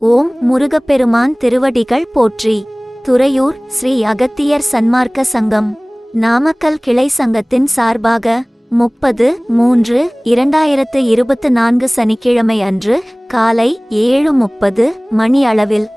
ஓம் முருகப்பெருமான் திருவடிகள் போற்றி. துறையூர் ஸ்ரீ அகத்தியர் சன்மார்க்க சங்கம். நாமக்கல் கிளை சங்கத்தின் சார்பாக முப்பது மூன்று இரண்டாயிரத்து இருபத்து நான்கு சனிக்கிழமை அன்று காலை ஏழு முப்பது மணி அளவில்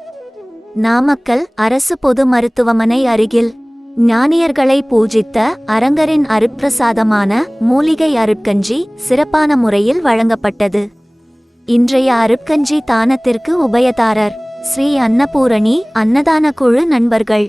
நாமக்கல் அரசு பொது மருத்துவமனை அருகில் ஞானியர்களை பூஜித்த அரங்கரின் அருட்பிரசாதமான மூலிகை அருட்கஞ்சி சிறப்பான முறையில் வழங்கப்பட்டது. இன்றைய அருட்கஞ்சி தானத்திற்கு உபயதாரர் ஸ்ரீ அன்னபூரணி அன்னதான குழு நண்பர்கள்.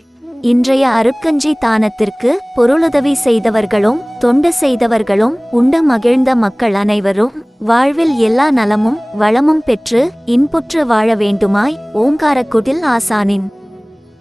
இன்றைய அருட்கஞ்சி தானத்திற்கு பொருளுதவி செய்தவர்களும் தொண்டு செய்தவர்களும் உண்டு மகிழ்ந்த மக்கள் அனைவரும் வாழ்வில் எல்லா நலமும் வளமும் பெற்று இன்புற்று வாழ வேண்டுமாய் ஓங்காரக்குடில் ஆசானின்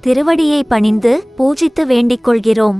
திருவடியை பணிந்து பூஜித்து வேண்டிக் கொள்கிறோம்.